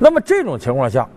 那么这种情况下，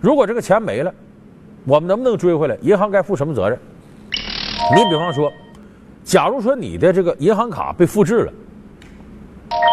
如果这个钱没了，我们能不能追回来？银行该负什么责任？你比方说，假如说你的这个银行卡被复制了，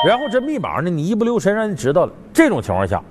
然后这密码呢你一不留神让人知道了，这种情况下，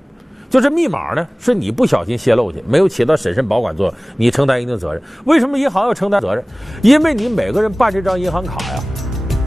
就是密码呢是你不小心泄露去，没有起到审慎保管作用，你承担一定责任。为什么银行要承担责任？因为你每个人办这张银行卡呀，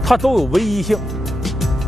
它都有唯一性、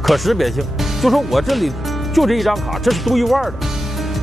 可识别性，就说我这里就这一张卡，这是独一无二的。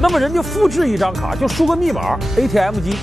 那么人家复制一张卡，就输个密码，ATM 机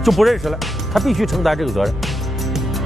就不认识了，他必须承担这个责任。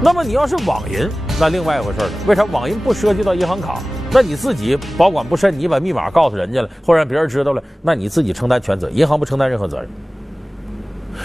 那么你要是网银，那另外一回事了。为啥网银不涉及到银行卡？那你自己保管不慎，你把密码告诉人家了，或让别人知道了，那你自己承担全责，银行不承担任何责任。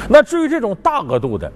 那至于这种大额度的，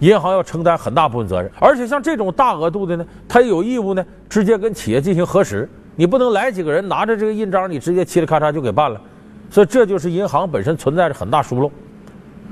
银行要承担很大部分责任，而且像这种大额度的呢，他有义务呢，直接跟企业进行核实。你不能来几个人拿着这个印章，你直接嘁哩咔嚓就给办了。所以这就是银行本身存在着很大疏漏。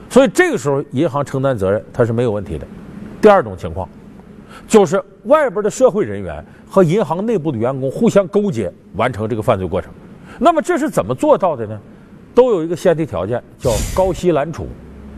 所以这个时候银行承担责任，它是没有问题的。第二种情况。就是外边的社会人员和银行内部的员工互相勾结完成这个犯罪过程，那么这是怎么做到的呢？都有一个先提条件，叫高息揽储，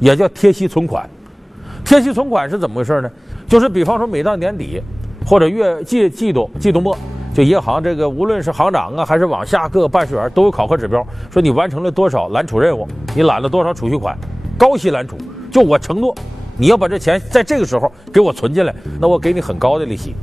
也叫贴息存款。贴息存款是怎么回事呢？就是比方说每到年底或者月季季度季度末，就银行这个无论是行长啊还是往下各个办事员都有考核指标，说你完成了多少揽储任务，你揽了多少储蓄款，高息揽储，就我承诺。你要把这钱在这个时候给我存进来，那我给你很高的利息。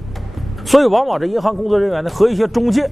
所以往往这银行工作人员呢和一些中介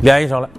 联系上了，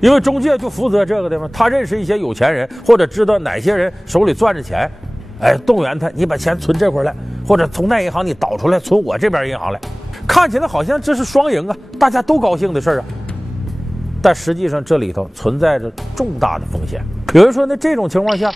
因为中介就负责这个的嘛，他认识一些有钱人或者知道哪些人手里攥着钱，哎，动员他，你把钱存这块来，或者从那银行你倒出来存我这边银行来，看起来好像这是双赢啊，大家都高兴的事儿啊。但实际上这里头存在着重大的风险。有人说，那这种情况下，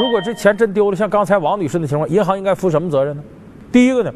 如果这钱真丢了，像刚才王女士的情况，银行应该负什么责任呢？第一个呢，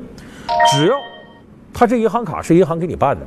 只要他这银行卡是银行给你办的，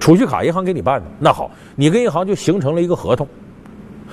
储蓄卡银行给你办的，那好，你跟银行就形成了一个合同，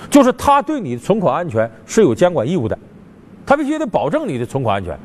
就是他对你的存款安全是有监管义务的，他必须得保证你的存款安全。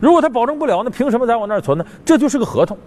如果他保证不了，那凭什么在我那儿存呢？这就是个合同，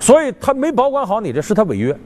所以他没保管好你这是他违约。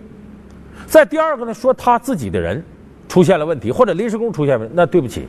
再第二个呢，说他自己的人出现了问题，或者临时工出现问，那对不起，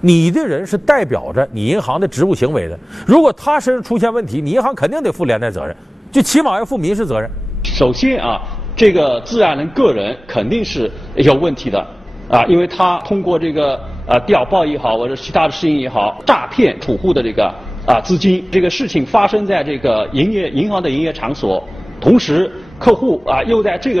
你的人是代表着你银行的职务行为的。如果他身上出现问题，你银行肯定得负连带责任，就起码要负民事责任。首先啊，这个自然人个人肯定是有问题的啊，因为他通过这个呃调报也好，或者其他的事情也好，诈骗储户的这个啊资金，这个事情发生在这个营业银行的营业场所，同时。客户啊，又在这个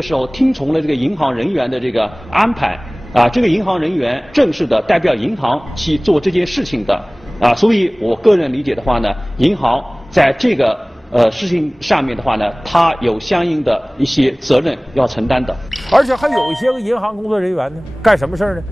时候听从了这个银行人员的这个安排啊，这个银行人员正式的代表银行去做这件事情的啊，所以我个人理解的话呢，银行在这个呃事情上面的话呢，他有相应的一些责任要承担的。而且还有一些个银行工作人员呢，干什么事儿呢？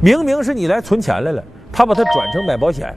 明明是你来存钱来了，他把它转成买保险，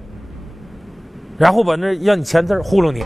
然后把那让你签字糊弄你。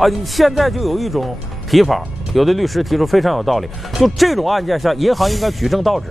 啊，你现在就有一种提法，有的律师提出非常有道理，就这种案件下，银行应该举证倒置，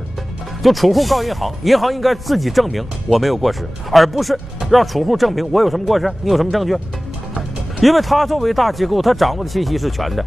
就储户告银行，银行应该自己证明我没有过失，而不是让储户证明我有什么过失，你有什么证据？因为他作为大机构，他掌握的信息是全的，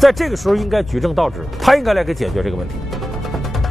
在这个时候应该举证倒置，他应该来给解决这个问题。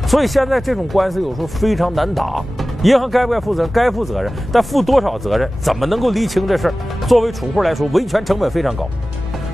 所以现在这种官司有时候非常难打，银行该不该负责？该负责任，但负多少责任？怎么能够厘清这事儿？作为储户来说，维权成本非常高。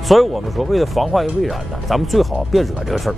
所以我们说，为了防患于未然呢，咱们最好别惹这个事儿。